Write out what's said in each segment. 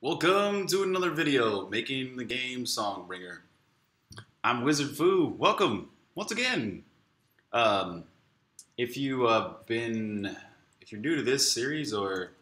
Welcome to another video, making the game Songbringer. I'm Wizard Fu. Welcome once again. Um, if you have been, if you're new to this series or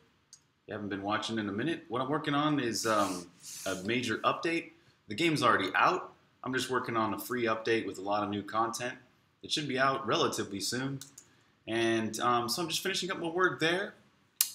you haven't been watching in a minute, what I'm working on is um, a major update. The game's already out. I'm just working on a free update with a lot of new content. It should be out relatively soon. And um, so I'm just finishing up my work there.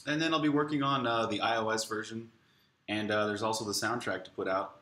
And then I'll be working on uh, the iOS version and uh, there's also the soundtrack to put out.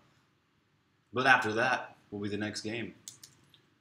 But after that will be the next game.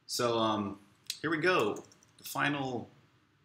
So um, here we go. The final,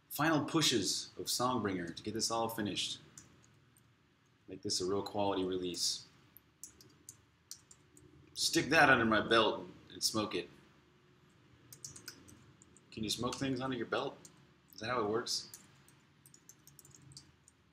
final pushes of Songbringer to get this all finished. Make this a real quality release. Stick that under my belt and smoke it. Can you smoke things under your belt? Is that how it works?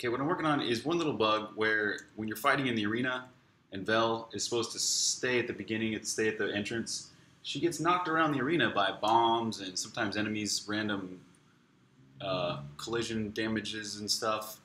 Okay, what I'm working on is one little bug where when you're fighting in the arena and Vel is supposed to stay at the beginning and stay at the entrance, she gets knocked around the arena by bombs and sometimes enemies, random uh, collision damages and stuff.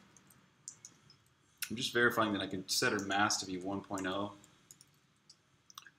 I'm just verifying that I can set her mass to be 1.0.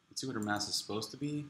Let's see what her mass is supposed to be.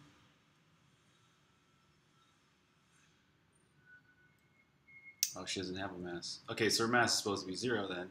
Oh, she doesn't have a mass. Okay, so her mass is supposed to be zero then.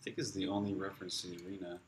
I think is the only reference to the arena.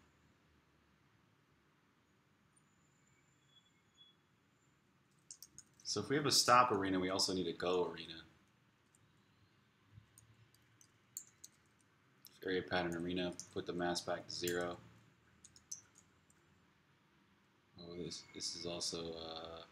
So if we have a stop arena, we also need a go arena. Area pattern arena, put the mass back to zero. Oh, this, this is also, uh,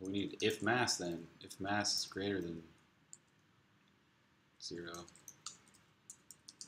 we need if mass then, if mass is greater than zero.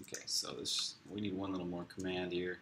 Okay, so this, we need one little more command here.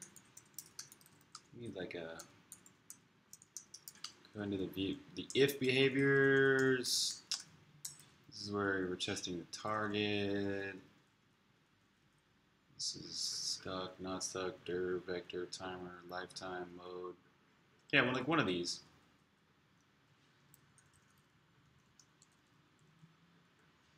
We need like a, go into the, view, the if behaviors. This is where we're testing the target. This is stuck, not stuck, dir, vector, timer, lifetime, mode. Yeah, well, like one of these.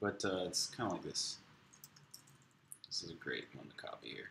But uh, it's kind of like this. This is a great one to copy here.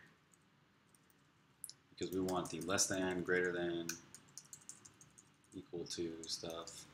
Because we want the less than, greater than, equal to stuff.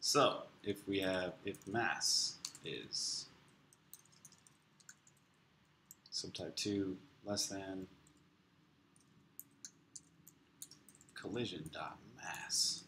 So if we have if mass is subtype 2 less than collision dot mass.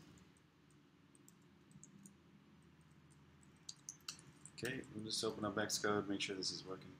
Okay, we'll just open up Xcode, make sure this is working.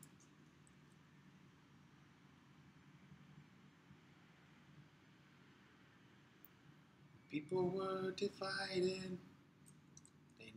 People were divided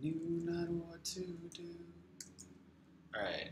knew not what to do. Alright.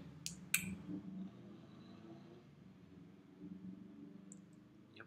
Yep.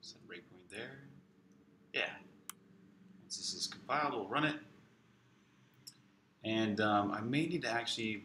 Set breakpoint there. Yeah. Once this is compiled, we'll run it. And um, I may need to actually,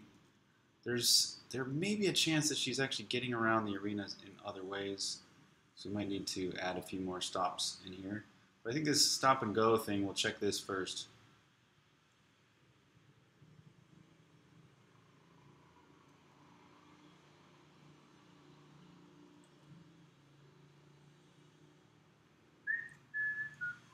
there's, there may be a chance that she's actually getting around the arena in other ways. So we might need to add a few more stops in here. But I think this stop and go thing, we'll check this first.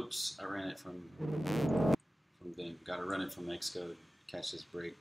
Oops, I ran it from from the got to run it from Xcode. Catch this break.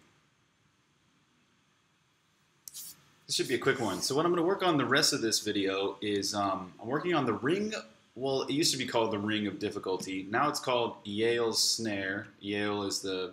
This should be a quick one. So what I'm going to work on the rest of this video is um, I'm working on the ring. Well, it used to be called the ring of difficulty. Now it's called Yale's snare. Yale is the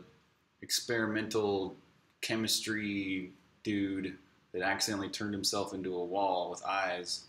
experimental chemistry dude that accidentally turned himself into a wall with eyes.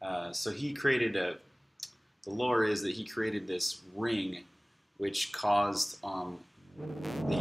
Uh, so he created a the lore is that he created this ring, which caused um, the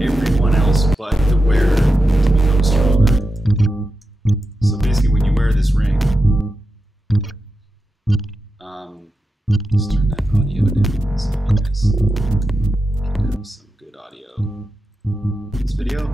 everyone else but the wearer to become stronger. So basically, when you wear this ring, um, let's turn that audio down so you guys can have some good audio. This video.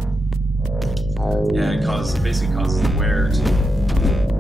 Yeah, it causes basically causes the wearer to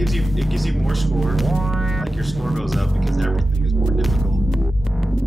gives you it gives you more score. Like your score goes up because everything is more difficult.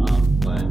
Um, but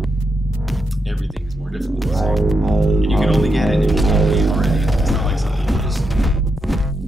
everything is more difficult. So, and you can only get it if you beat already. It's not like something you just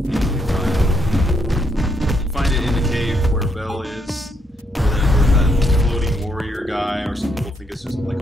easily find. You find it in the cave where Bell is, where that, where that floating warrior guy, or some people think it's just like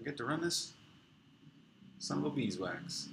forget to run this? Son of a beeswax.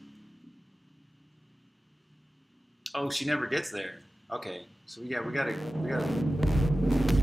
Oh, she never gets there. Okay, so we got we gotta we gotta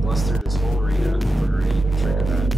bust through this whole arena for her to even trigger that.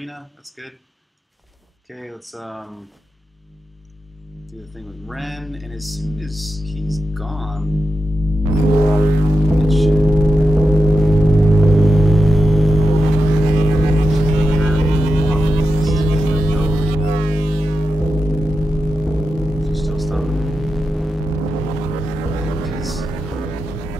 Arena. That's good. Okay, let's um do the thing with Ren, and as soon as he's gone,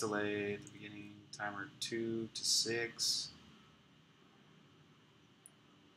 delay at the beginning, timer two to six.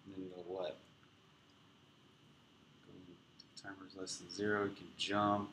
And then go what? Timer is less than zero, you can jump.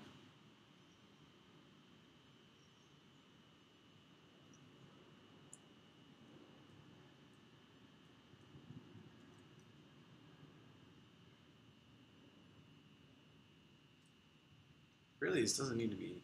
Really, this doesn't need to be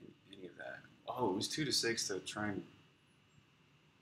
any, any of that. Oh, it was two to six to try and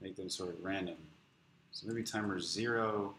make them sort of random. So maybe timer zero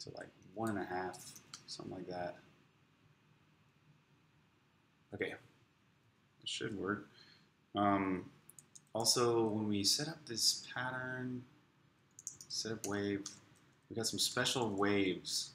to like one and a half, something like that. Okay, it should work. Um, also, when we set up this pattern, set up wave, we got some special waves.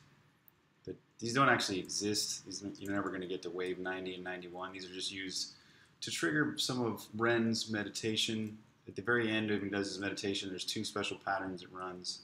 That these don't actually exist. These you're never going to get to wave 90 and 91. These are just used to trigger some of Ren's meditation. At the very end, when he does his meditation, there's two special patterns it runs.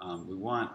Um, we want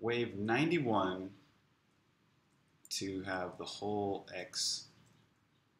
wave 91 to have the whole X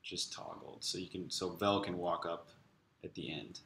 just toggled. So you can so Vel can walk up at the end.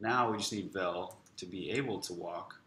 Now we just need Vel to be able to walk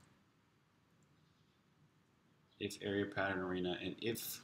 if area pattern arena and if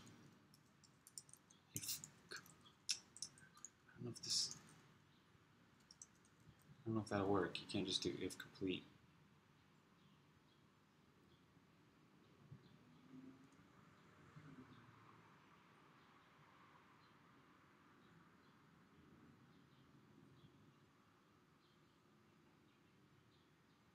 if I don't know if this I don't know if that'll work. You can't just do if complete.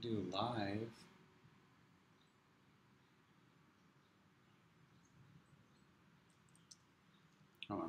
Do live.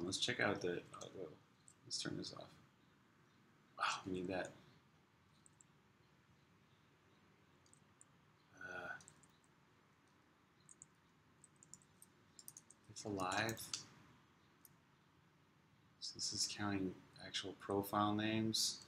On, let's check out the. Uh, whoa, let's turn this off. Wow, we need that. Uh, it's alive. So this is counting actual profile names.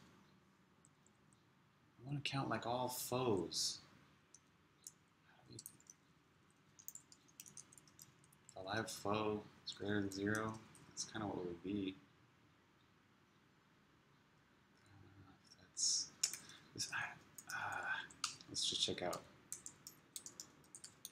I want to count like all foes. A live foe is greater than zero. That's kind of what it would be. That's this. Uh, let's just check out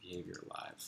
behavior live.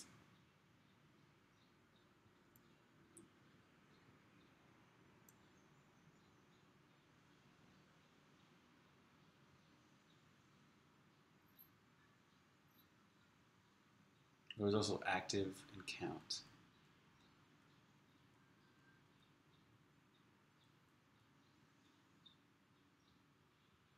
There was also active and count.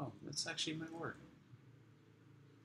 Oh, this actually might work.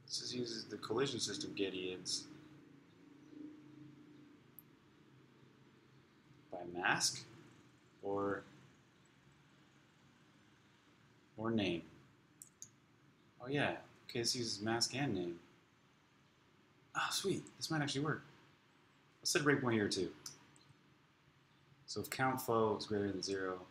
This uses the collision system Gideons. by mask or or name. Oh yeah, okay, this uses mask and name. Ah, oh, sweet, this might actually work. Let's set a breakpoint here too. So if count foe is greater than zero,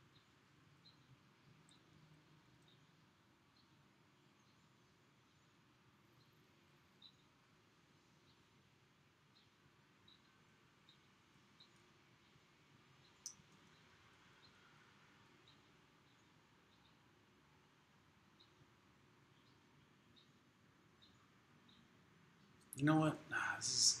you know what? Ah, this is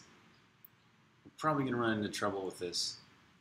we're probably going to run into trouble with this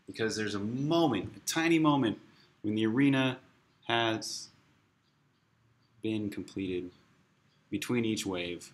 because there's a moment, a tiny moment, when the arena has been completed between each wave.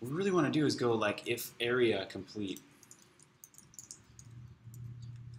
What we really want to do is go like if area complete.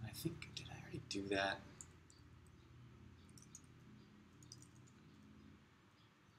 I think, did I already do that?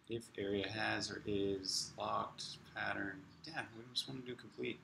If area has or is locked pattern. Yeah, we just want to do complete.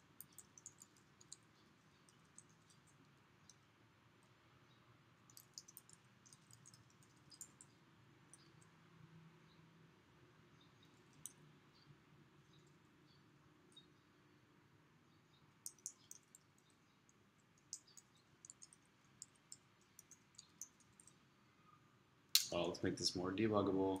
let's make this more debuggable.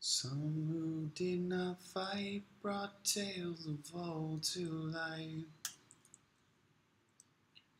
Some who did not fight brought tales of old to light.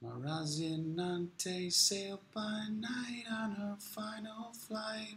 Marazinante sailed by night on her final flight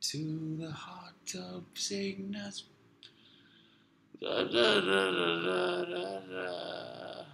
to the heart of Cygnus. Da, da, da, da, da, da, da.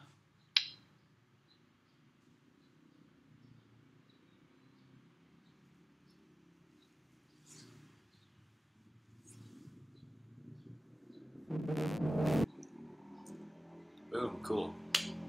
Cool.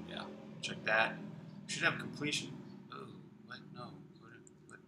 Yeah, check that. Should have completion. Oh, what? No. What? what?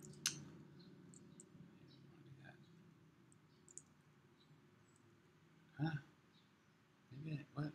Huh? Maybe. What?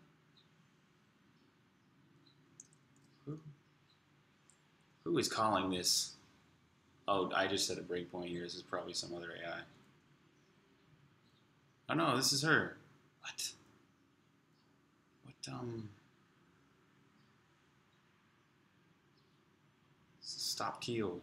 Who? Who is calling this? Oh, I just set a breakpoint here. This is probably some other AI. Oh no, this is her. What? What? Um. Stop keel.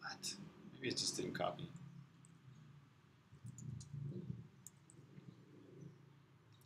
What? Maybe it just didn't copy.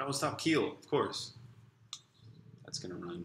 Oh, stop keel, of course. That's gonna run.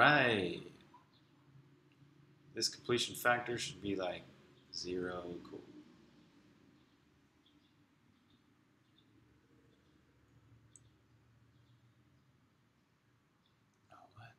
Right. This completion factor should be like zero. Cool. Oh, what?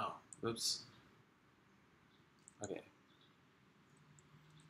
Oh, oops. Okay.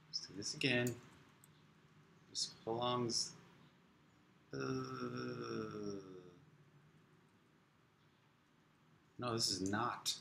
Let's do this again. This belongs. Uh, no, this is not.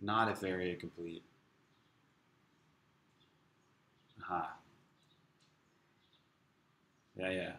Not if area complete. Aha. Yeah, yeah.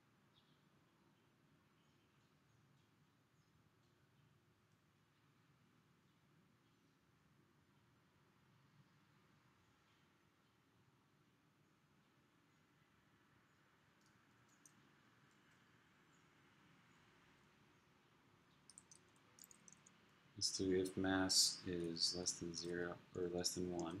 Let's do if mass is less than zero or less than one.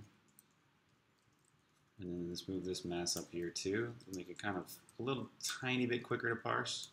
And then let's move this mass up here too to make it kind of a little tiny bit quicker to parse.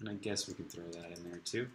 And I guess we can throw that in there too.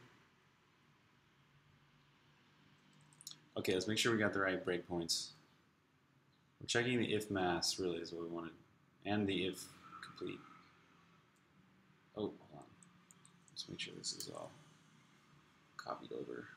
Okay, let's make sure we got the right breakpoints. We're checking the if mass, really, is what we wanted, and the if complete. Oh, hold on. Let's make sure this is all copied over.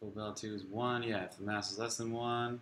Full bell 2 is 1. Yeah, if the mass is less than 1,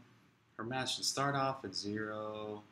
her mass should start off at 0.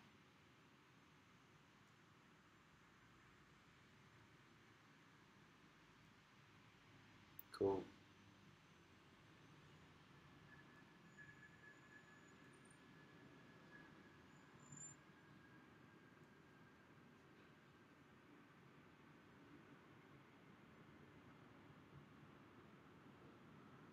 Cool.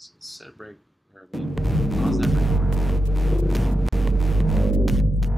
Set a break. Or wait, pause that recording.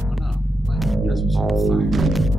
Oh no, what? You're supposed to fire.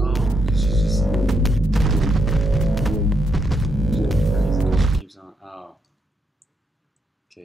Oh, oh.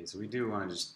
so we do want to just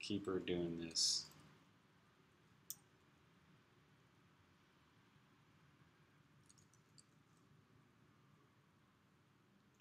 keep her doing this.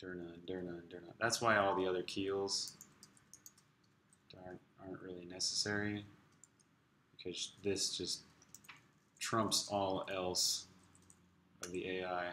Derna, Derna, Derna. That's why all the other keels aren't, aren't really necessary because this just trumps all else of the AI.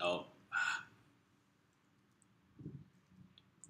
Oh.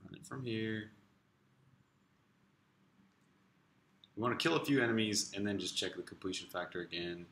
Run it from here. You want to kill a few enemies and then just check the completion factor again.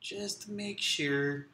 Just to make sure.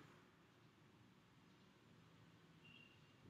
Here, right, just turn this back on.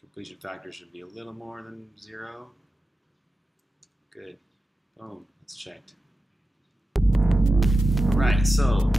Completion factor should be a little more than zero. Good. Boom. That's checked. Alright, so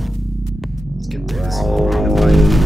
let's get through this whole.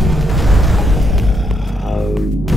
Oh,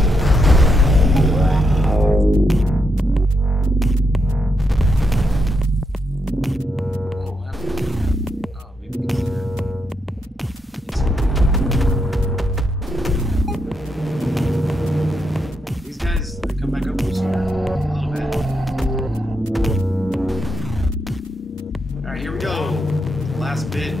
Last bit. Okay,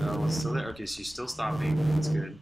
uh, no, it's still there. Okay, she's still stopping. That's good.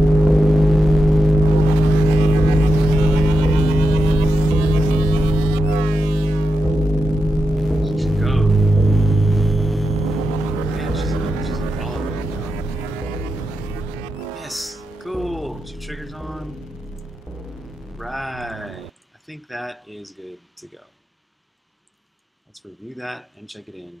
And check it in.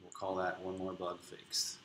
We'll call that one more bug fixed.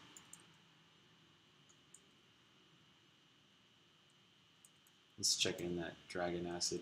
Let's check in that dragon acid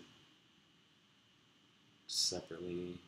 separately.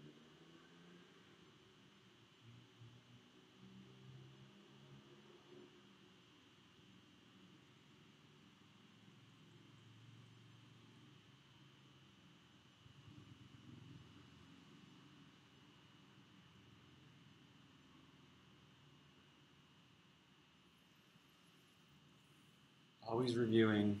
Always reviewing.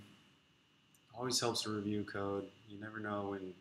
Always helps to review code. You never know when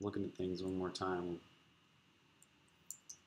looking at things one more time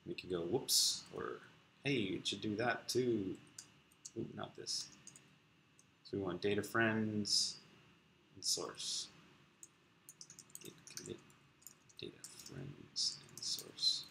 make you go whoops or hey, it should do that too. Ooh, not this. So we want data friends and source. Git commit data friends and source.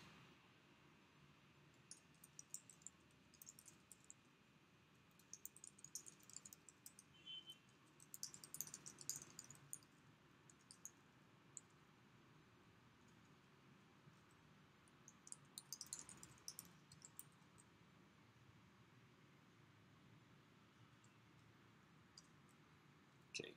Okay,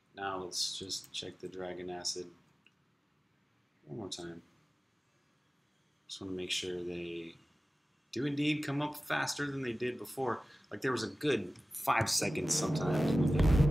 let's just check the dragon acid one more time. Just want to make sure they do indeed come up faster than they did before. Like there was a good five seconds sometimes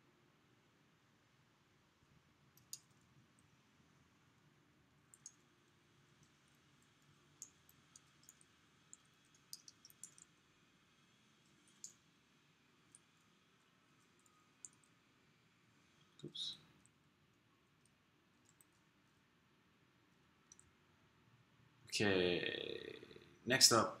Okay, next up,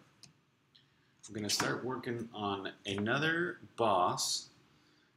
I'm going to start working on another boss,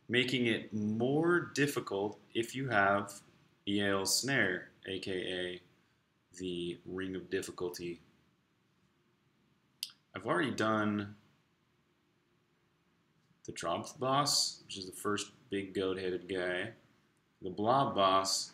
making it more difficult if you have Eael's Snare, aka the Ring of Difficulty. I've already done the Troph boss, which is the first big goat-headed guy. The Blob boss.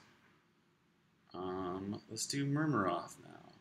Um, let's do Murmuroth now.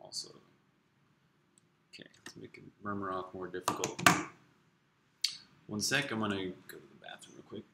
Also, okay, let's make Murmuroth more difficult. One sec, I'm gonna go to the bathroom real quick.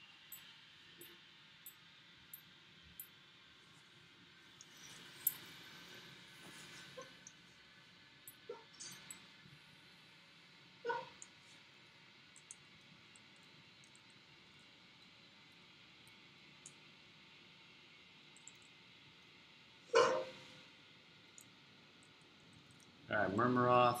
Alright, Murmuroth.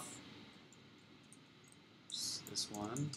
This one.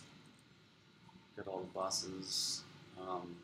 Got all the bosses. Um,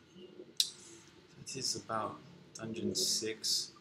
is about Dungeon 6.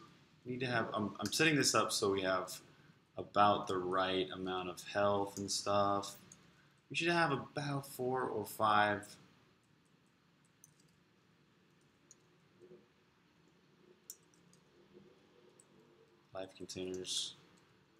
We need to have. I'm, I'm setting this up so we have about the right amount of health and stuff. We should have about four or five. Life containers.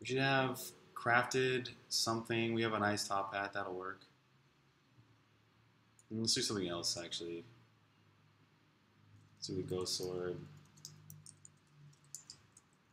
We should have crafted something. We have an ice top hat, that'll work. And let's do something else actually. Let's do the ghost sword.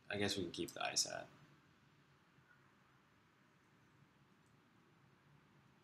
I guess we can keep the ice hat.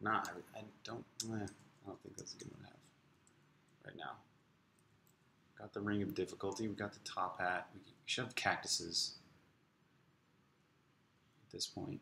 Not, I, I don't, eh, I don't think that's a good one to have right now. Got the ring of difficulty. We got the top hat. We should have cactuses this point.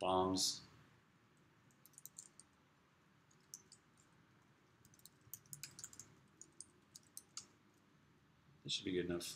Bombs. This should be good enough.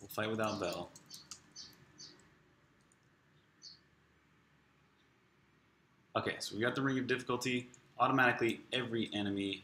We'll fight without Vel. Okay, so we got the Ring of Difficulty. Automatically, every enemy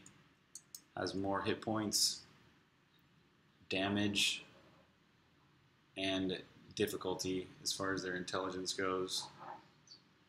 has more hit points, damage, and difficulty as far as their intelligence goes.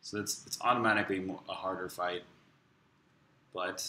So it's, it's automatically a harder fight. But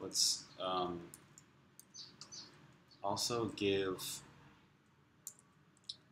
let's um, also give.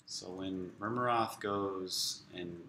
So when Murmuroth goes and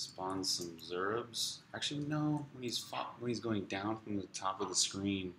spawns some Zurubs, actually no, when he's when he's going down from the top of the screen.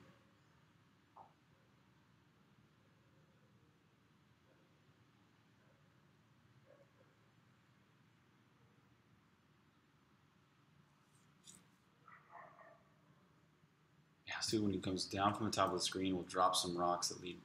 Yeah, so when he comes down from the top of the screen, we'll drop some rocks that lead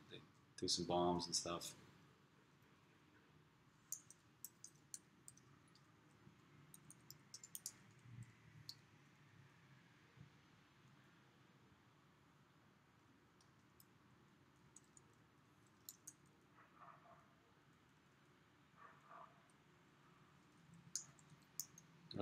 do some bombs and stuff.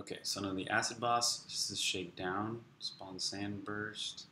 Okay, so now the acid boss, this is shake down, spawn sand burst,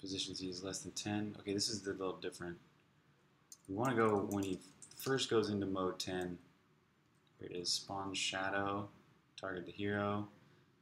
position Z is less than 10. Okay, this is a little different. We want to go when he first goes into mode 10. Here it is, spawn shadow, target the hero.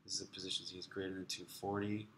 This is a position he is greater than 240.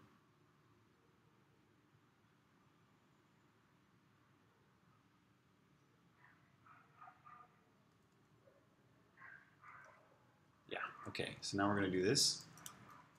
Yeah, okay, so now we're gonna do this.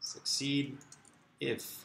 Succeed if,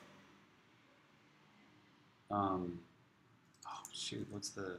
um, oh shoot, what's the,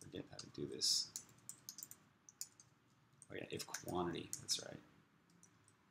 forget how to do this. Oh yeah, if quantity, that's right.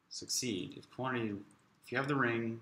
Succeed. If quantity, if you have the ring,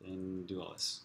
then do all this.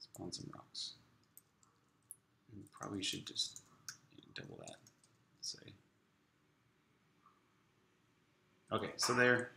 Spawn some rocks. And probably should just double that. Okay, so there.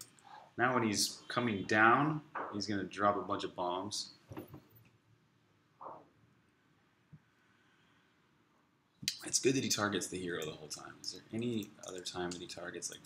Now when he's coming down, he's gonna drop a bunch of bombs. It's good that he targets the hero the whole time. Is there any other time that he targets like?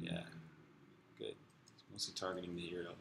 Yeah, good. He's mostly targeting the hero.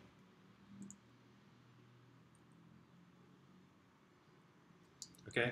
Okay.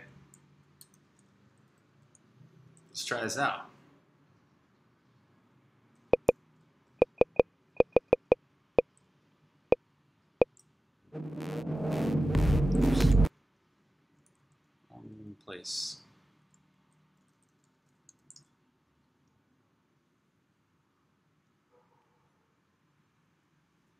Let's try this out. Wrong place.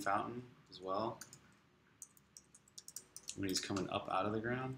Fountain as well. When he's coming up out of the ground.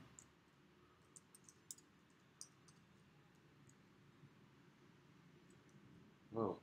Whoa.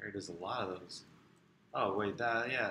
There does a lot of those. Oh wait, that yeah.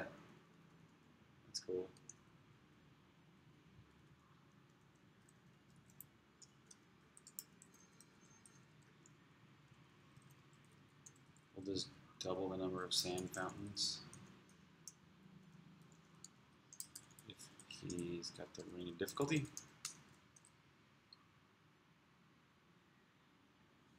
That's cool. We'll just double the number of sand fountains. If he's got the ring difficulty.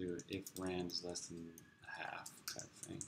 Do if rand is less than a half type thing.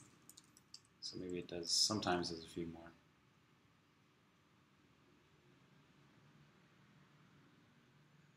So maybe it does, sometimes there's a few more.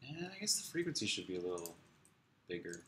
And I guess the frequency should be a little bigger.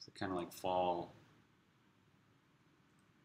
So kind of like fall.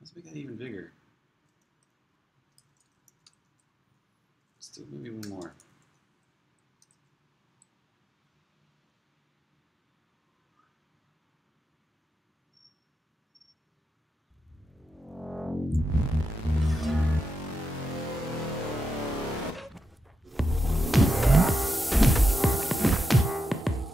Let's make that even bigger. Let's do maybe one more.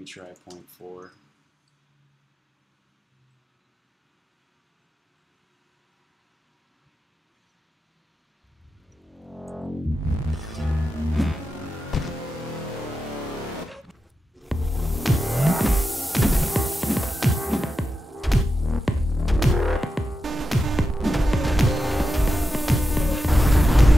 Maybe try 0.4.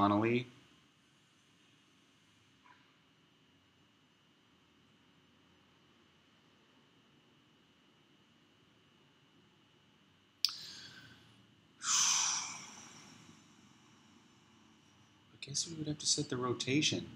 horizontally. I guess we would have to set the rotation.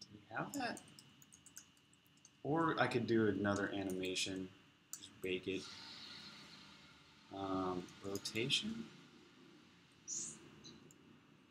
Do we have that? I could do another animation, just bake it. Um, rotation?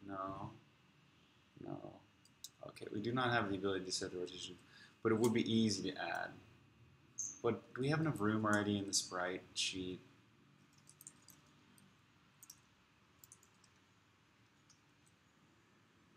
No. No. Okay, we do not have the ability to set the rotation, but it would be easy to add. But do we have enough room already in the sprite sheet?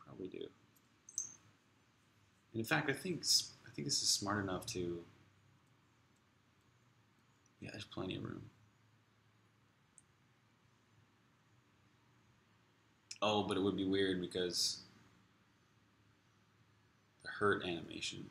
Probably do. In fact, I think think this is smart enough to. Yeah, there's plenty of room. Oh, but it would be weird because the hurt animation.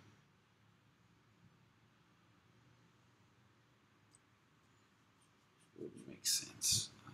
Wouldn't make sense. Uh,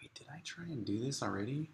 wait, did I try and do this already?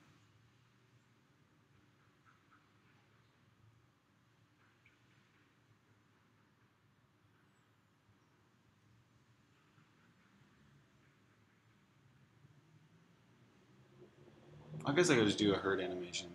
I guess I could just do a hurt animation.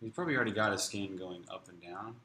He's probably already got his skin going up and down.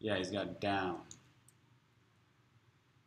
Yeah, he's got down.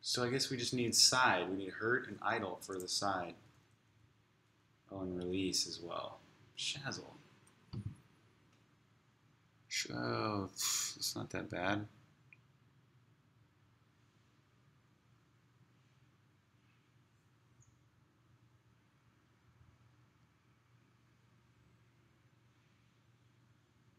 So I guess we just need side. We need hurt and idle for the side. Oh, and release as well. Shazzle. Sh- Oh, it's not that bad.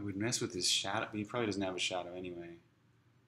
I would mess with his shadow. He probably doesn't have a shadow anyway.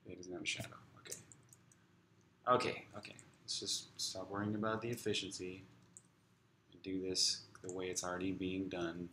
He doesn't have a shadow. Okay. Okay, okay. Let's just stop worrying about the efficiency and do this the way it's already being done.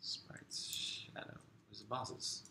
Sprites, shadow. Where's the bosses?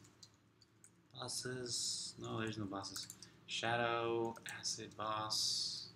Bosses. No, there's no bosses. Shadow, acid boss.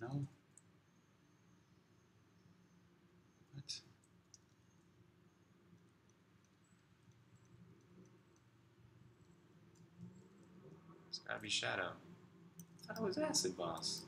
No? What? It's gotta be Shadow. I thought it was Acid Boss.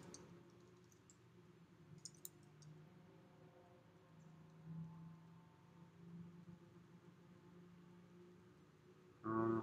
Uh,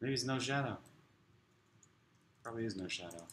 maybe it's no Shadow. Probably is no Shadow.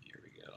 Here we go.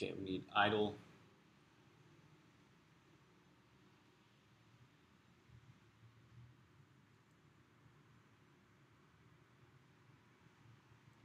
Okay, we need idle.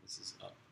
This is up.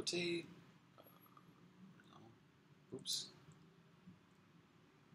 Rotate. Uh, no. Oops.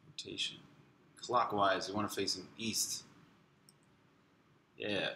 Rotation. Clockwise, you want to face him east. Yeah.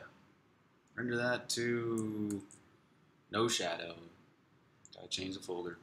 Render that to no shadow. Gotta change the folder.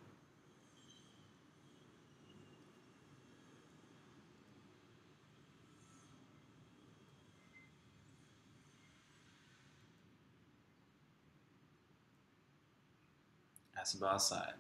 Acid boss side.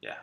Yeah.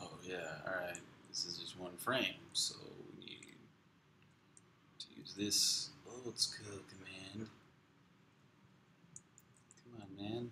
Oh yeah, alright. This is just one frame, so we need to use this oh, old school command. Come on, man.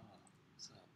Oh, what's up?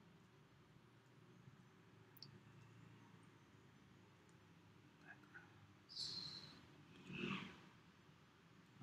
Backgrounds.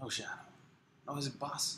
No shadow. Oh, is it boss?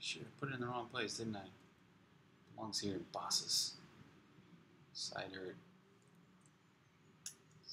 Sure, put it in the wrong place, didn't I? Belongs here in bosses. Side hurt.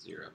Zero.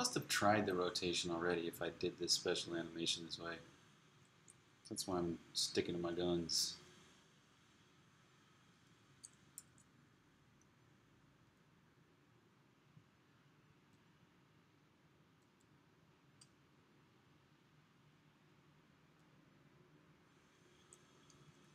Must have tried the rotation already if I did this special animation this way. That's why I'm sticking to my guns.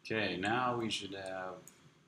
Okay, now we should have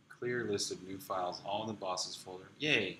clear list of new files, all in the bosses folder. Yay!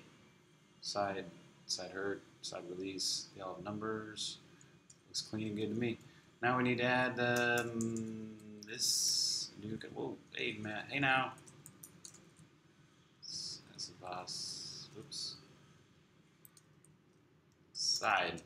Side, side hurt, side release, have numbers. Looks clean and good to me. Now we need to add um, this new. Whoa, hey man, hey now. As a boss. Oops. Side.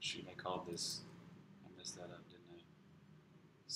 Shoot, I called this. I messed that up, didn't I?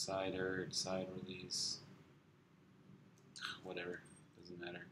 Side hurt, side release. Whatever, doesn't matter.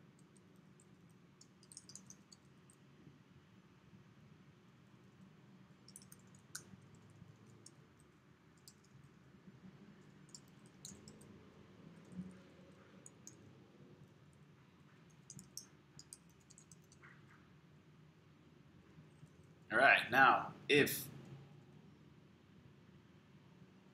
All right, now if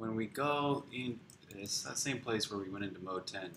when we go in it's that same place where we went into mode 10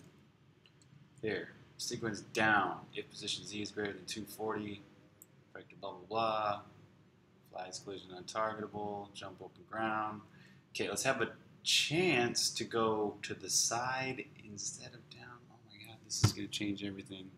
There, sequence down. If position z is greater than 240 vector blah blah blah. Flies collision untargetable. Jump open ground. Okay let's have a chance to go to the side instead of down. Oh my god this is going to change everything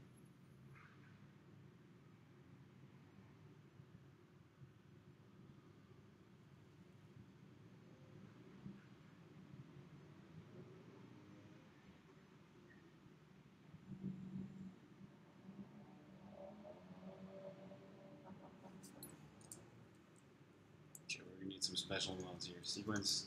Okay, we're gonna need some special modes here. Sequence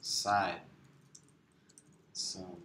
side. So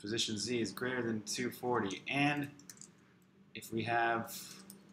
position Z is greater than 240, and if we have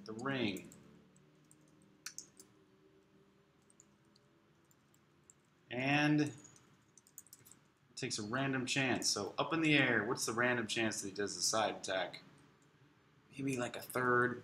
the ring, and it takes a random chance. So up in the air, what's the random chance that he does the side attack? Maybe like a third.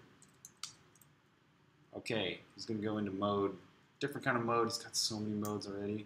Okay, he's gonna go into mode, different kind of mode. He's got so many modes already.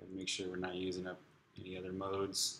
and make sure we're not using up any other modes.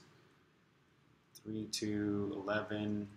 3 to 11.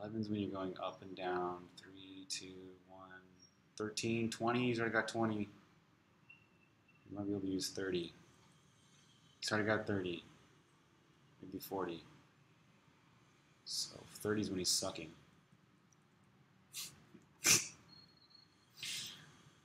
11 is when you're going up and down. 3, 2, 1, 13, 20. He's already got 20. You might be able to use 30. He's already got 30. Maybe 40. So 30 is when he's sucking.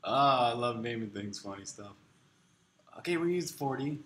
Ah, I love naming things funny stuff. Okay, we use 40.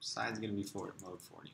Side's gonna be for mode 40.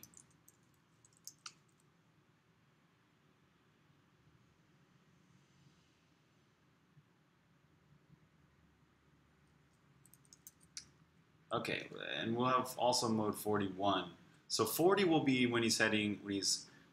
Okay, and we'll have also mode 41. So 40 will be when he's heading, when he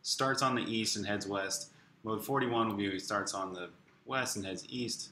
starts on the east and heads west. Mode 41 will be when he starts on the west and heads east.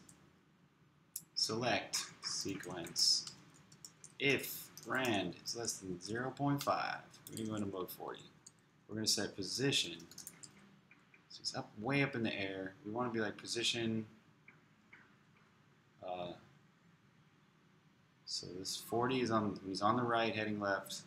Select sequence. If rand is less than 0.5, we're going to mode 40. We're going to set position. So it's up way up in the air. We want to be like position. Uh, so this 40 is on, he's on the right, heading left.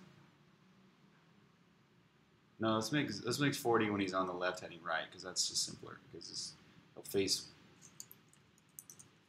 No, let's make let's make 40 when he's on the left, heading right, because that's just simpler. Because he'll face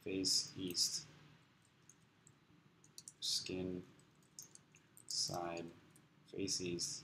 face east, skin, side, face east,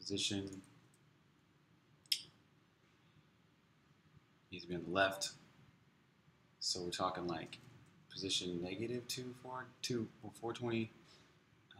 position, needs to be on the left. So we're talking like position negative 2, 4, 2, 420.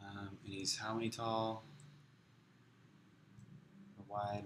Um, and he's how many tall? Or wide?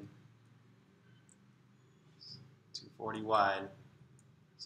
240 wide.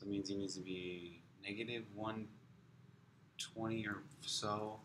So it means he needs to be negative 120 or so.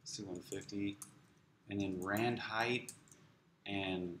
Let's see, 150. And then rand height and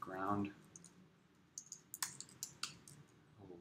ground. Oh.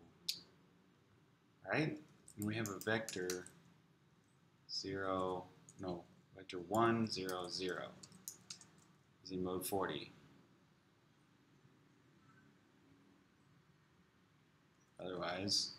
Right? And we have a vector 0, no, vector 1, 0, 0. Is in mode 40. Otherwise,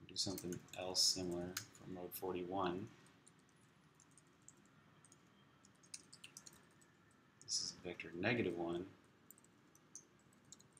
we'll do something else similar for mode 41. This is vector negative 1.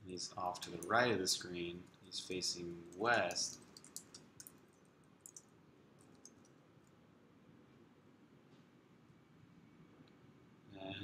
He's off to the right of the screen. He's facing west.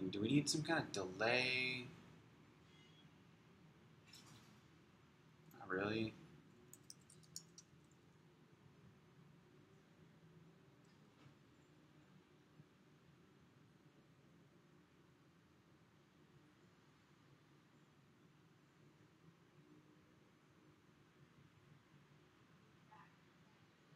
And do we need some kind of delay? Really?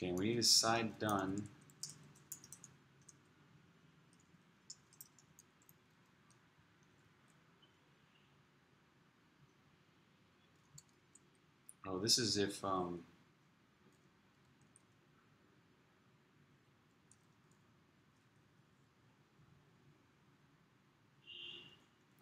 Okay, we need a side done. Oh, this is if um,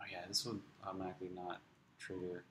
Oh yeah, this will automatically not trigger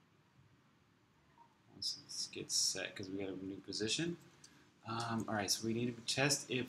once it gets set because we got a new position. Um, all right, so we need to test if,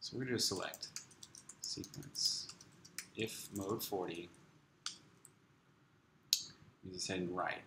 so we're going to select sequence if mode 40 means heading right.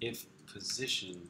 If position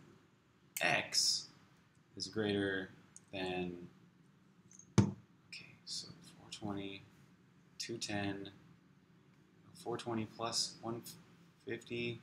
x is greater than, okay, so 420, 210, 420 plus 150,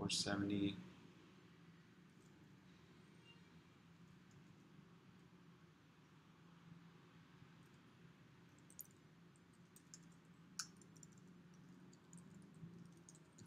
470.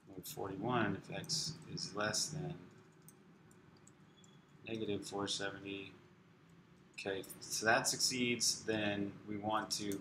Mode 41 if x is less than negative 470. Okay, so that succeeds, then we want to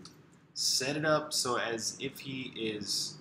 set it up so as if he is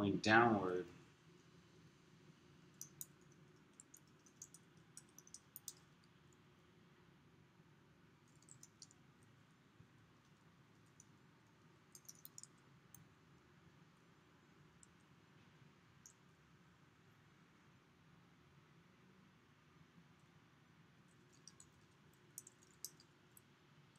going downward.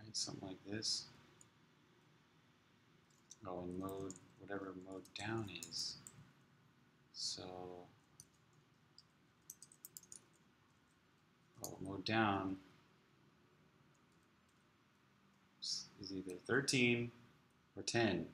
Right, something like this. Oh, in mode, whatever mode down is. So, oh, mode down is either 13 or 10.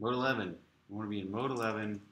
Mode 11. We want to be in mode 11.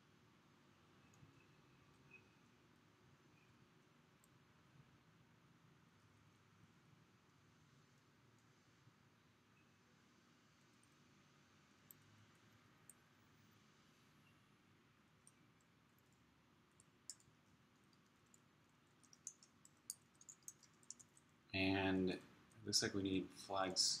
And it looks like we need flags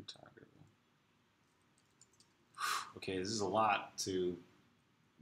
untargetable. Okay, this is a lot to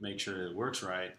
make sure it works right.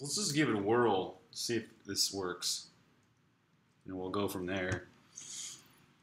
Let's just give it a whirl, see if this works. And we'll go from there.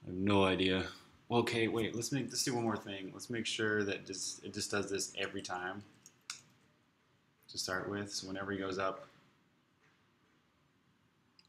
I have no idea. Okay, wait. Let's make let's do one more thing. Let's make sure that just it just does this every time to start with. So whenever he goes up,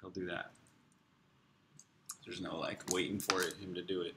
he'll do that. There's no like waiting for it, him to do it.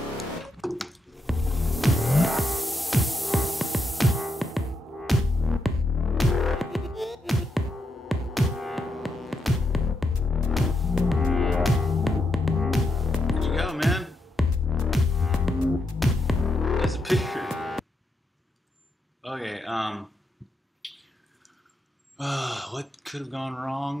Could have gone wrong?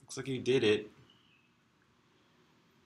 Looks like he did it.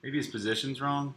Maybe his position's wrong.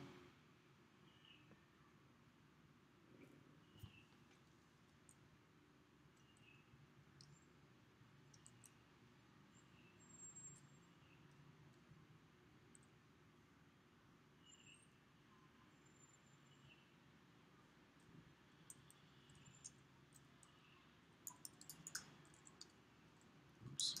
Oops.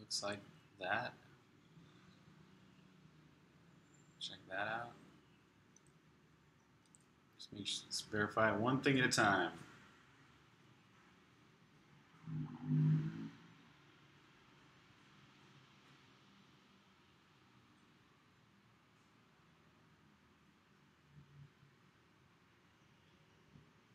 Looks like that. Check that out. Just make sure, let's verify one thing at a time.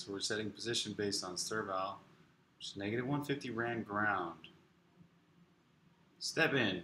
So we're setting position based on Serval, which is negative 150 rand ground. Step in.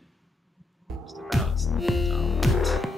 Step out. Step out.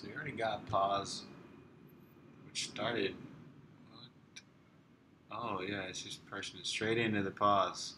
So we already got pause, which started. What? Oh yeah, it's just pressing it straight into the pause,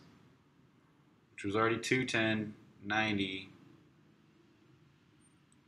which was already 210, 90.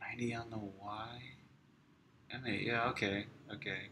90 on the Y. MA, yeah, okay, okay.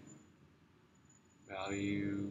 Value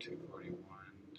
241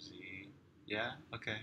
Z. Yeah, okay.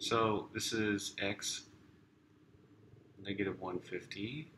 So this is X negative 150.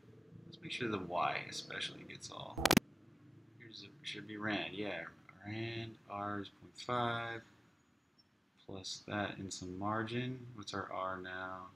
Make sure the Y especially gets all. Here's a, should be rand. Yeah, rand R is 0.5 plus that in some margin. What's our R now?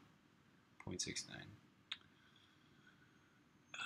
0.69. Uh,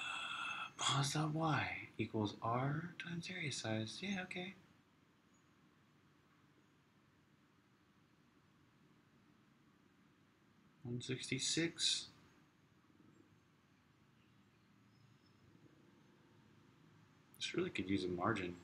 pos dot Y equals R times area size. Yeah, okay. One sixty six. Really could use a margin.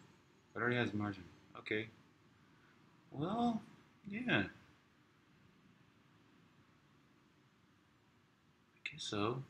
It already has margin. Okay. Well, yeah. I guess so.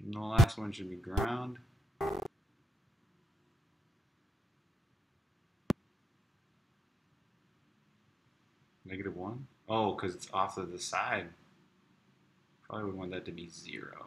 And the last one should be ground. Negative one? Oh, because it's off to the side. Probably would want that to be zero.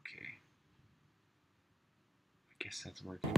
Okay. I guess that's working.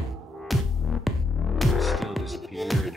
Still disappeared.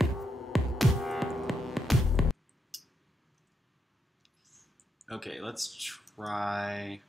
Okay, let's try.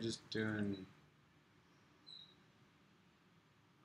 Just doing.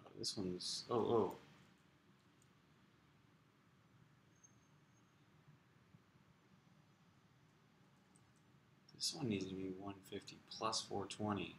Oh, this one's. Oh, oh. This one needs to be 150 plus 420.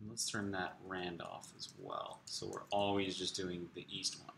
And let's turn that rand off as well. So we're always just doing the east one.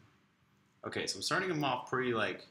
Okay, so I'm starting them off pretty like,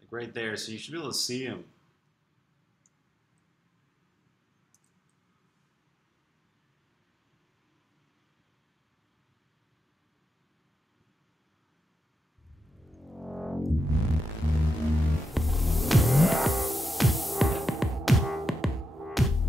like right there, so you should be able to see them.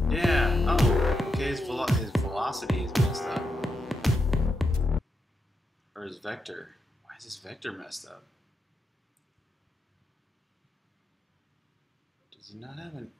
Yeah. Oh, okay. His velocity is messed up, or his vector. Is his vector messed up? Does he not have an?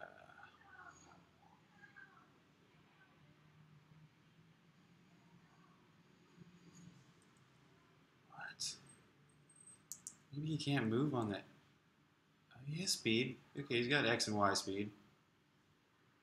Uh, what? Maybe he can't move on that. Oh, he has speed. Okay, he's got X and Y speed.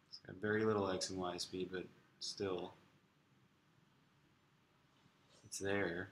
He's got very little X and Y speed, but still. It's there.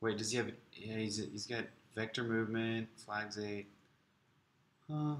Wait, does he have? Yeah, he's he's got vector movement, flags eight. Huh.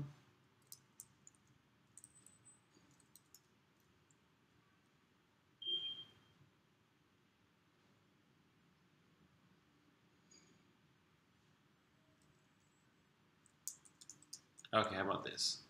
Okay, how about this?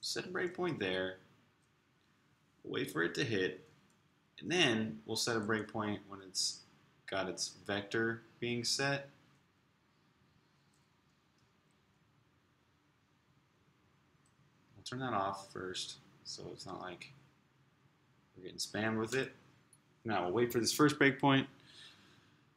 Set a breakpoint there. Wait for it to hit, and then we'll set a breakpoint when it's got its vector being set. I'll turn that off first, so it's not like we're getting spammed with it. Now we'll wait for this first breakpoint,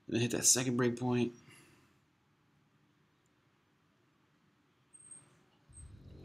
and then hit that second breakpoint.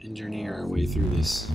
Engineer our way through this.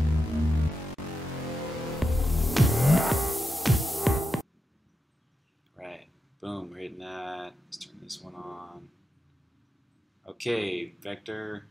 Okay, vector.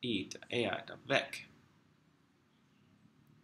E to AI to vec.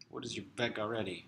What is your vec already?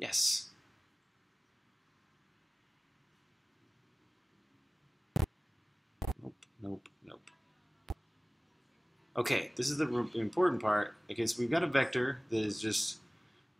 Yes. Nope, nope, nope. Okay, this is the important part. So we've got a vector that is just,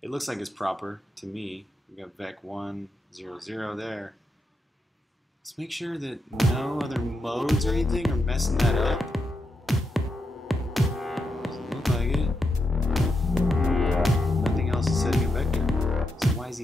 it looks like it's proper to me. We've got vec 1, 0, 0 there. Let's make sure that no other modes or anything are messing that up.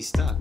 So why is he stuck?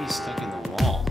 He's stuck in the wall.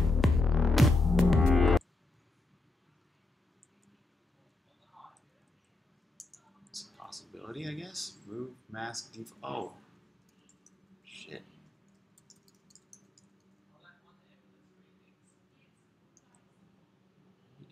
It's a possibility, I guess. Move, mask, def- Oh. Shit.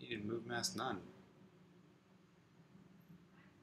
We needed move, mask, none.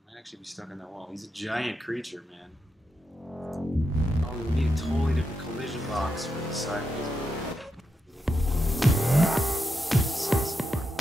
Might actually be stuck in that wall. He's a giant creature, man. Oh, we need a totally different collision box for the sideways move.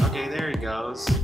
Okay, there he goes. So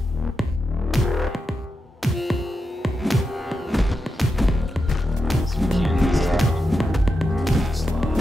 we can't use it. Slow.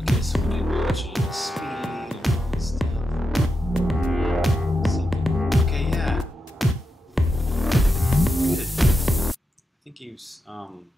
Okay, so we need to change the speed and all this stuff. Okay, yeah. Good. I think he's um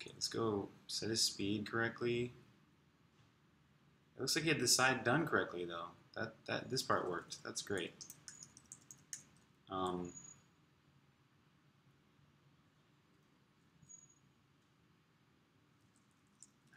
Okay, let's go set his speed correctly. It looks like he had the side done correctly though. That that this part worked. That's great. Um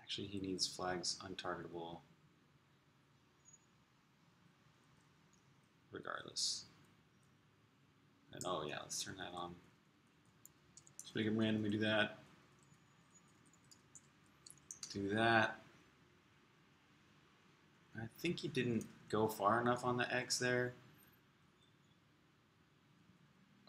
Actually, he needs flags untargetable regardless. And oh yeah, let's turn that on. Let's make him randomly do that. Do that. I think he didn't go far enough on the X there.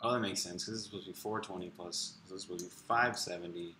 Oh, that makes sense because this is supposed to be 420 plus. So this is supposed to be 570.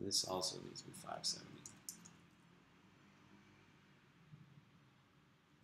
This also needs to be 570.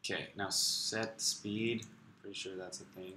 Okay, now set speed. I'm pretty sure that's a thing.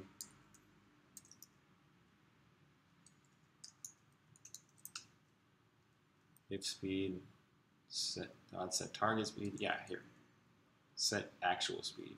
If speed, set, dot set target speed. Yeah, here. Set actual speed.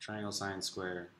Triangle, sine, square.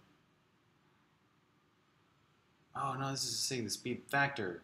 Oh no, this is saying the speed factor.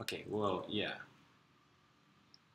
Okay, well, yeah.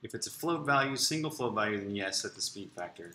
If it's a float value, single float value, then yes, set the speed factor.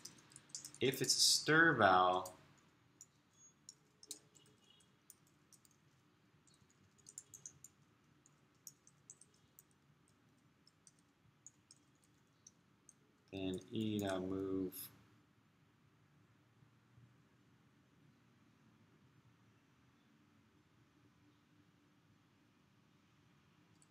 If it's a stir val, then e dot move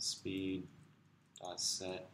speed dot set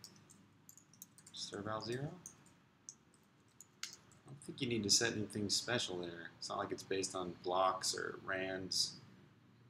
serval zero. I don't think you need to set anything special there. It's not like it's based on blocks or rands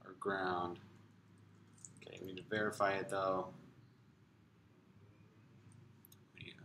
or ground. Okay, we need to verify it though.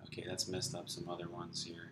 Okay, that's messed up some other ones here.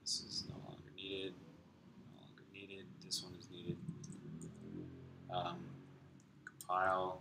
This is no longer needed. No longer needed. This one is needed. Um, compile.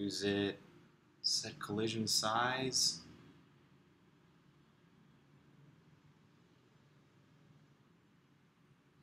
Use it. Set collision size.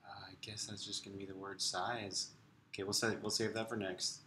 Uh, I guess that's just going to be the word size. Okay, we'll set, we'll save that for next.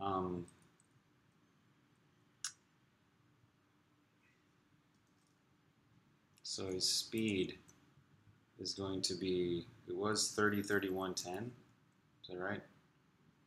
Um, So his speed is going to be, it was 30, 31, 10. Is that right?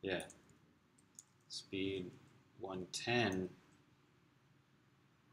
Yeah. Speed 110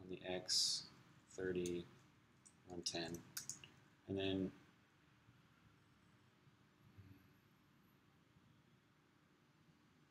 on the x, 30, 110. And then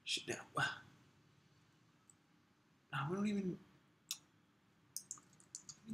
should no, no, we don't even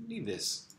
need this.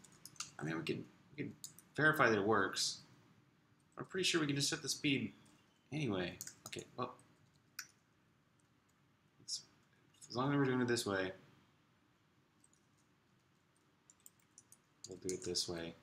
I mean, we can we can verify that it works. I'm pretty sure we can just set the speed anyway. Okay, well. As long as we're doing it this way, we'll do it this way.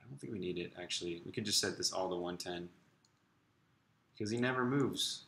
I don't think we need it actually. We could just set this all to 110 because he never moves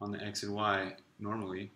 on the X and Y normally.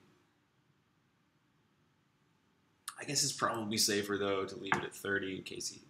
I guess it's probably safer though to leave it at 30 in case he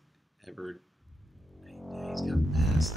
ever. He's got mass.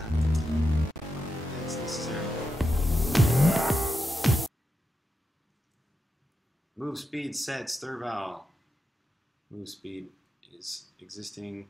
Move speed set stir valve. Move speed is existing.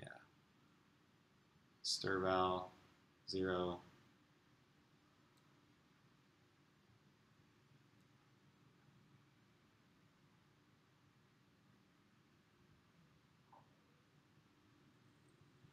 Yeah. Stir zero.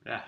Yeah.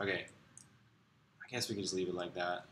Okay. I guess we can just leave it like that.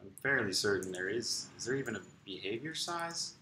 I'm fairly certain there is. Is there even a behavior size?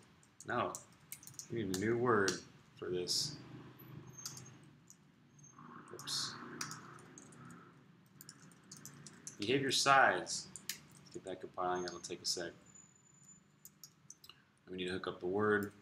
No. We need a new word for this. Oops. Behavior size. Get that compiling. That'll take a sec. We need to hook up the word.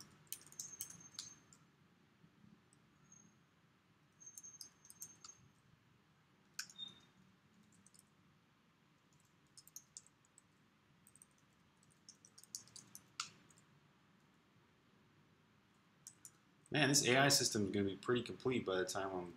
Man, this AI system is going to be pretty complete by the time I'm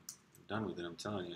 done with it, I'm telling you.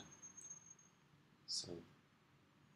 So,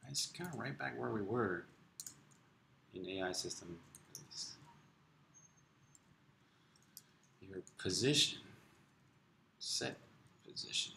it's kind of right back where we were in AI system. Your position, set position.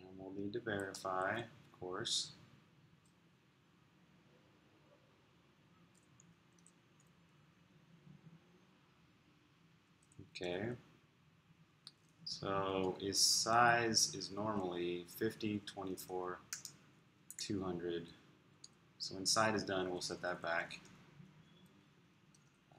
And we'll need to verify, of course. Okay. So his size is normally 50, 24, 200. So when side is done, we'll set that back.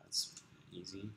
That's easy.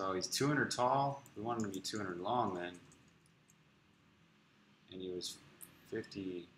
So he's 200 tall. We want him to be 200 long then. And he was 50.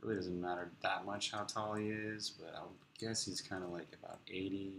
Really doesn't matter that much how tall he is, but I guess he's kind of like about 80.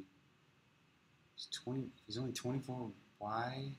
He's 20. He's only 24 wide.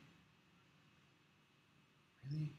Really?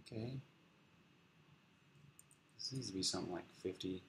Okay. This needs to be something like 50.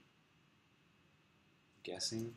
Guessing.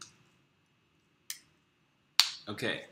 Okay.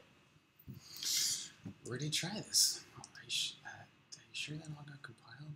Where did he try this? Oh, are, you uh, are you sure that all got compiled?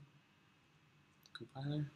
Compiler?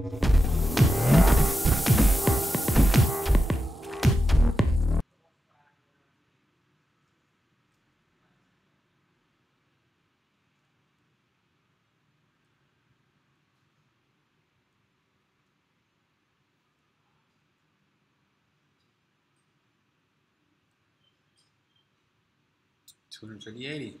250, 80.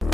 That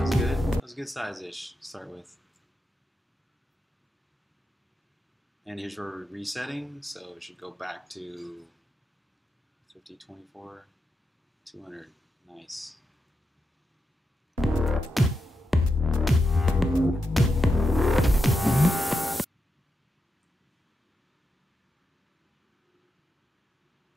was good. That was good size-ish to start with. And here's where we're resetting, so it should go back to 50, 24, 200. Nice.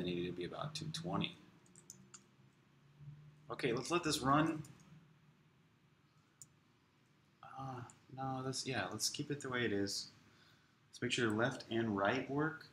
That needed to be about 220. Okay, let's let this run. Uh, no, let's, yeah, let's keep it the way it is. Let's make sure left and right work.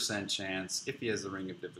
30% chance if he has the ring of difficulty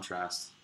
contrast.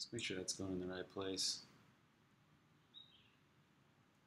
Let's make sure that's going in the right place.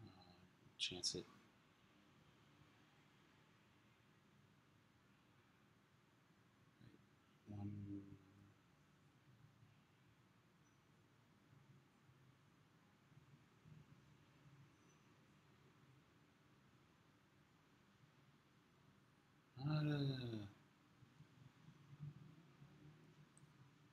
Uh, chance it.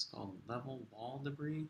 It's called level wall debris?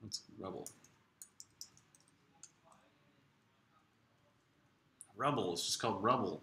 What's rubble? Rubble. It's just called rubble.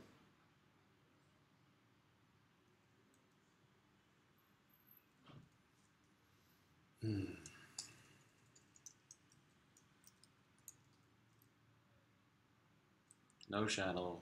No shadow,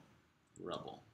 rubble.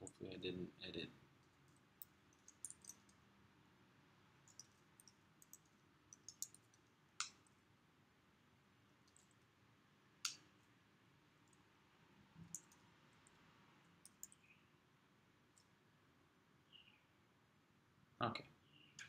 Hopefully, I didn't edit. Okay.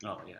Oh, yeah.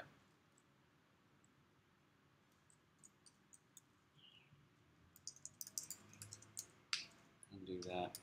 Undo that.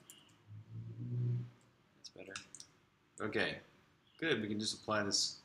That's better. Okay. Good. We can just apply this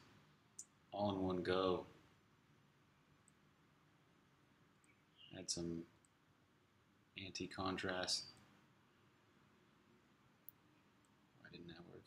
all in one go. Add some anti-contrast. Why didn't that work?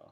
Oh.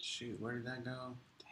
Shoot, where did that go? Dang.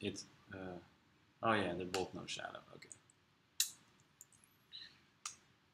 It's, uh, oh yeah, they're both no shadow. Okay.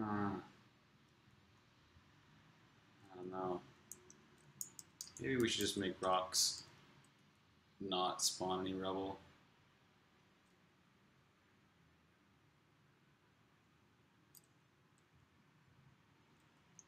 Uh, I don't know. Maybe we should just make rocks not spawn any rubble.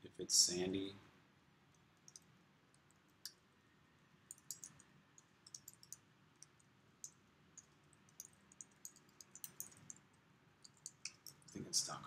If it's sandy. I think it's stock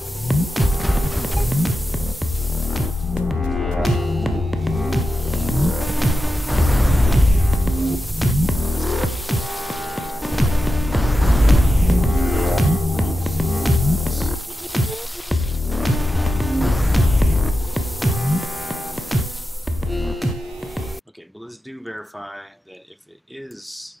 verify that if it is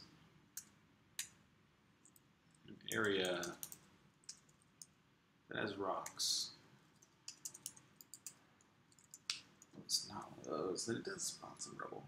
an area that has rocks, it's not one of those, then it does spawn some rubble.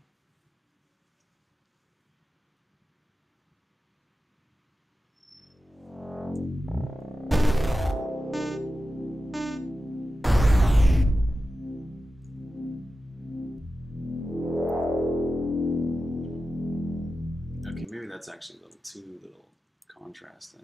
That's actually a little too little contrast.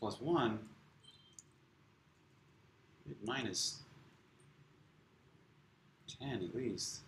Plus one. minus 10 at least.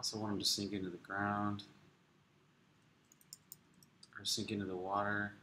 Also want them to sink into the ground or sink into the water.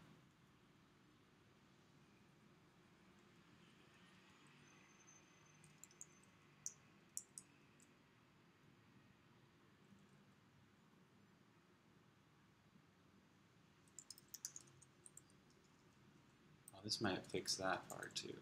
Oh, this might fix that part too.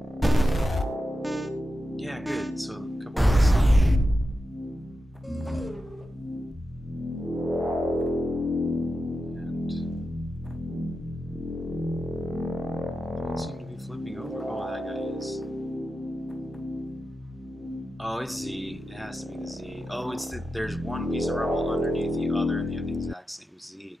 Has to be the Z. Oh, it's the there's one piece of rubble underneath the other, and they have the exact same Z.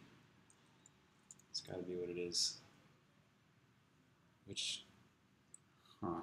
It's got to be what it is. Which, huh?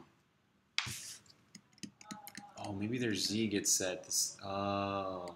Oh, maybe their Z gets set. This, oh.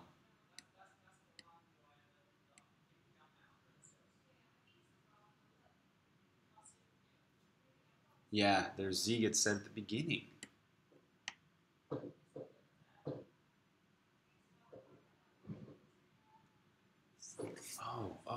Yeah, their Z gets set at the beginning.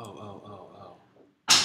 Oh, oh, oh, oh.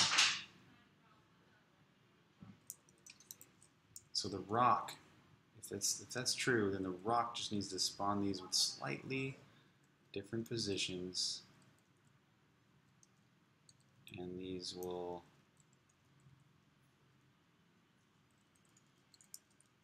So the rock if that's if that's true, then the rock just needs to spawn these with slightly different positions, and these will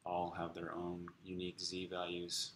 all have their own unique z values.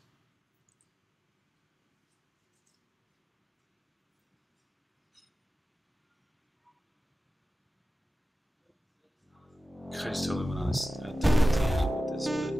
I just totally went on a, a tangent with this, but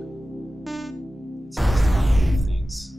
it's just things,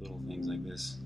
little things like this.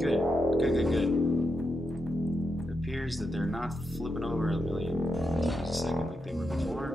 Good, good, good, good. It appears that they're not flipping over a million times a second like they were before.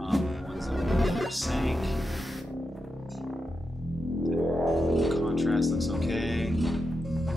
Um, the ones that were sank. Their contrast looks okay.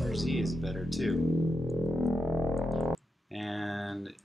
Their Z is better too.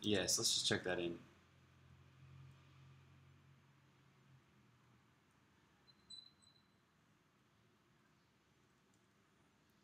Yes, let's just check that in.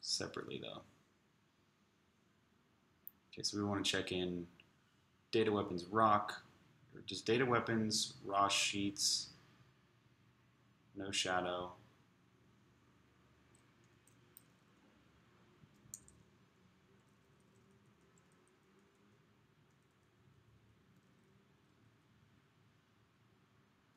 Separately though. Okay, so we want to check in data weapons rock, or just data weapons, raw sheets, no shadow.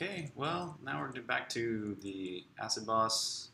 Okay, well, now we're back to the acid boss.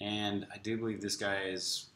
And I do believe this guy is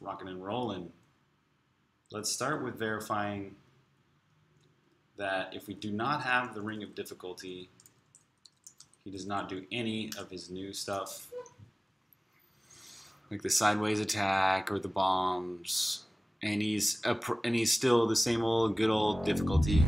rocking and rolling. Let's start with verifying that if we do not have the ring of difficulty, he does not do any of his new stuff. Like the sideways attack or the bombs. And he's and he's still the same old good old difficulty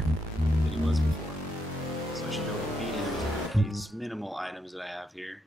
these minimal items that I have here.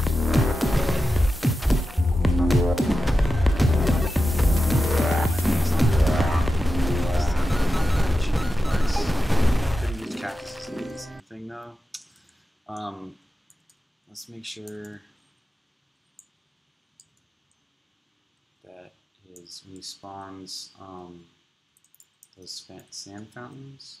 Those sand fountains.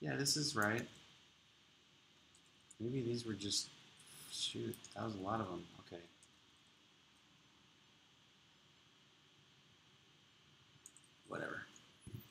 Yeah, this is right. Maybe these were just shoot. That was a lot of them. Okay. Whatever.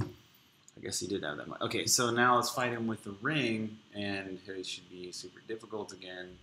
I guess he did have that much. Okay, so now let's fight him with the ring, and he should be super difficult again.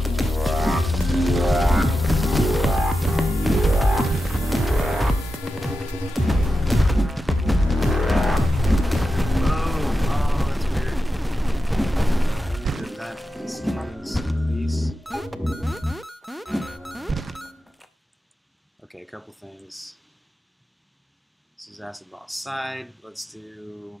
Let's do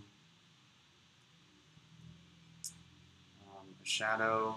um, a shadow.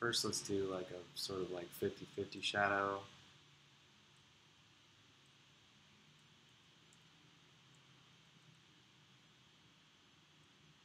First, let's do like a sort of like 50-50 shadow.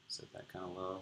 Set that kind of low.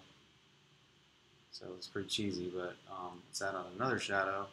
So it's pretty cheesy, but um, let's add on another shadow.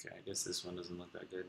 Okay, I guess this one doesn't look that good.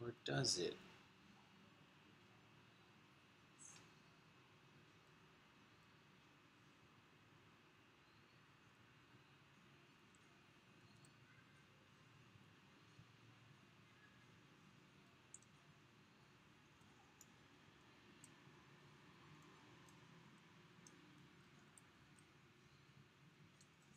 Or does it?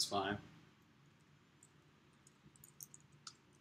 That looks fine.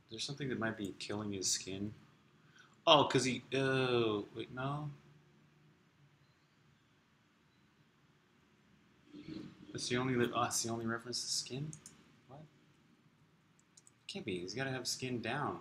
There's something that might be killing his skin. Oh, because he. Oh, wait, no. That's the only. Oh, that's the only reference to skin. What? Can't be. He's got to have skin down.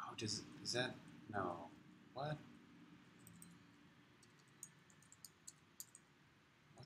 Oh, does is that no? What?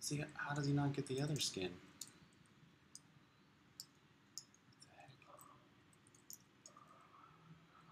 He? How does he not get the other skin?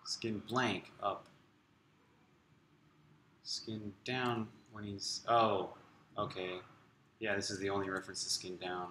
Skin blank up. Skin down when he's. Oh, okay. Yeah, this is the only reference to skin down.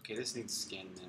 Okay, this needs skin then.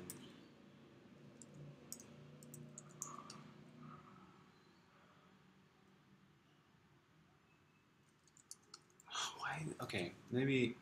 Why? Okay, maybe.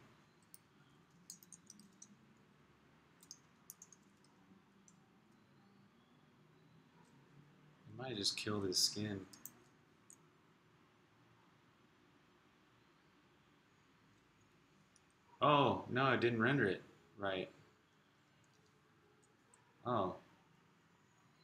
I might just kill his skin. Oh, no, I didn't render it right. Oh.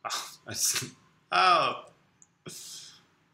Oh, I. Oh.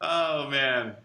Oh, man.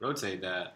Rotate that.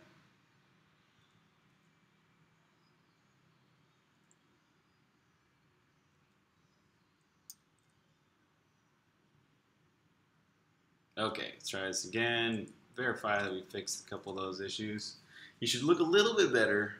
Okay, let's try this again. Verify that we fixed a couple of those issues. He should look a little bit better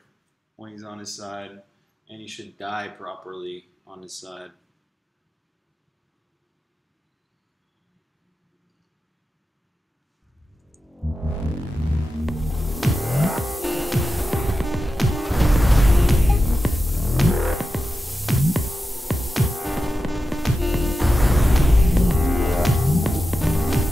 when he's on his side, and he should die properly on his side.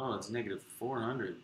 Oh, it's negative 400.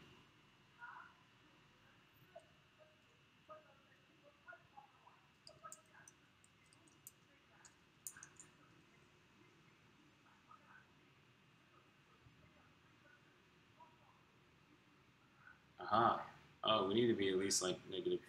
Aha. Oh, we need to be at least like negative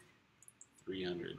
300.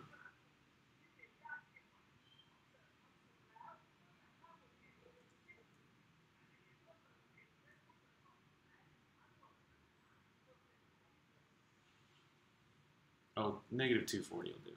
Oh, negative 240 will do.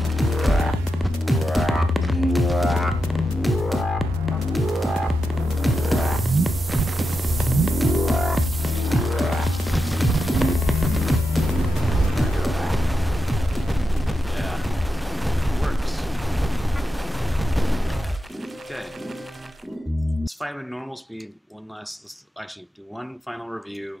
Normal speed. One last, let's actually do one final review.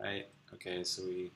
Right, okay, so we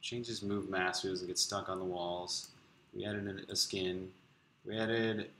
changed his move mass so he doesn't get stuck on the walls. We added a, a skin. We added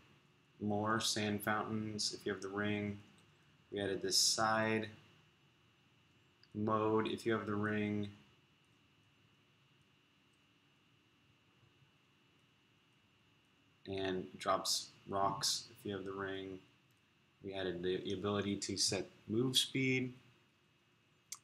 more sand fountains if you have the ring. We added this side mode if you have the ring. and drops rocks if you have the ring. We added the, ability to set move speed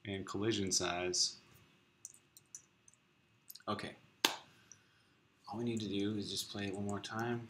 and collision size. Okay. All we need to do is just play it one more time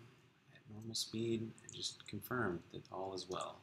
at normal speed and just confirm that all is well.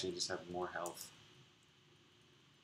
Actually just have more health.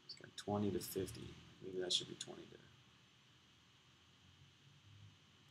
It's got 20 to 50. Maybe that should be 20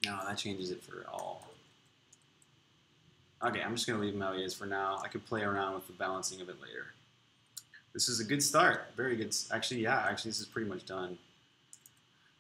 to. No, that changes it for all. Okay, I'm just going to leave him how he is for now. I could play around with the balancing of it later. This is a good start. Very good. Actually, yeah, actually, this is pretty much done.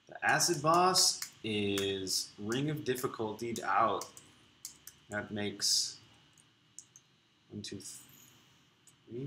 The acid boss is Ring of Difficulty out. That makes one, two, three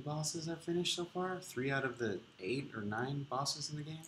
bosses I've finished so far. Three out of the eight or nine bosses in the game.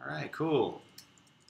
All right, cool.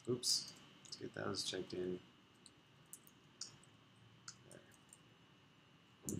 Oops, let's get those checked in. There.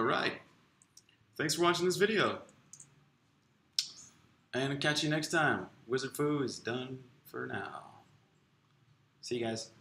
All right. Thanks for watching this video. And catch you next time. Wizard Fu is done for now. See you guys.